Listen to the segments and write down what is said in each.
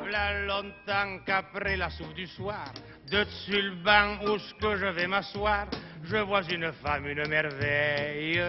Voilà longtemps qu'après la soupe du soir, de dessus le banc où ce que je vais m'asseoir, je vois une femme, une merveille,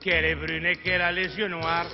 qu'elle est brune et qu'elle a les yeux noirs.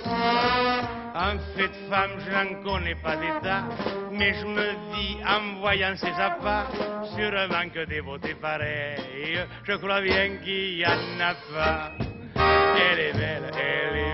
En fait, femme, je n'en connais pas d'état, mais je me dis, en voyant ses apparts, sûrement que des beautés pareilles, je crois bien qu'il y en a pas. Elle est belle, elle est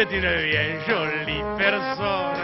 c'est une bien jolie personne.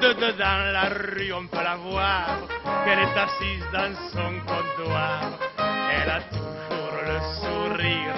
De dedans la rue, on peut la voir, qu'elle est assise dans son comptoir. Elle a toujours le sourire,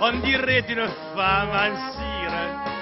on dirait une femme en cire,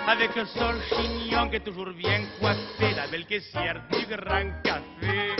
avec son chignon qui est toujours bien coiffé, la belle caissière du grand café.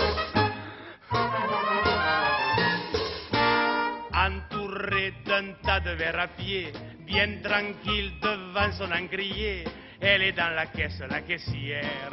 Entourée d'un tas de verres à pied, bien tranquille devant son encrier, elle est dans la caisse, la caissière.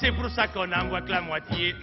C'est pour ça qu'on en voit que la moitié.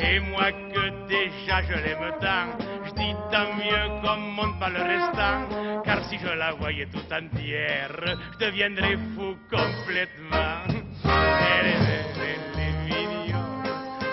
Et moi que déjà je l'aime tant, je dis tant mieux qu'on monte pas le restant, car si je la voyais tout entière, je deviendrais fou complètement. Elle est belle, elle est mignonne,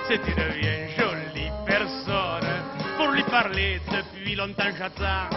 c'est une bien jolie personne. Pour lui parler depuis longtemps j'attends,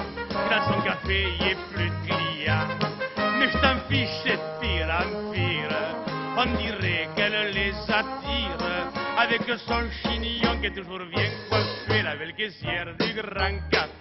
dans son café il n'y a plus de clients. Mais je t'en fiche, c'est pire en pire. On dirait qu'elle les attire avec son chignon qui toujours bien coiffé, la belle caissière du grand café.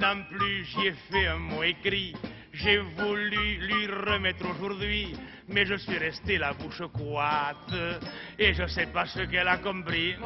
Non plus, j'y ai fait un mot écrit. J'ai voulu lui remettre aujourd'hui, mais je suis resté la bouche coite et je sais pas ce qu'elle a compris.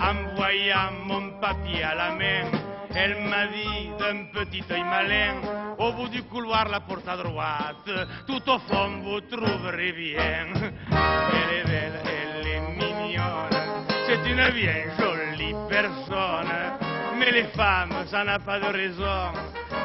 En voyant mon papier à la main, elle m'a dit d'un petit œil malin, au bout du couloir, la porte à droite, tout au fond vous trouverez bien. Elle est belle, elle est mignonne, c'est une bien jolie personne, mais les femmes, ça n'a pas de raison.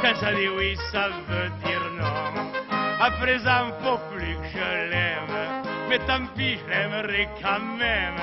Quand ça dit oui, ça veut dire non. À présent, faut plus que je l'aime, mais tant pis, je l'aimerai quand même.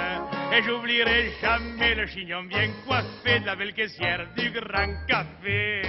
Et j'oublierai jamais le chignon bien coiffé de la belle caissière du grand café.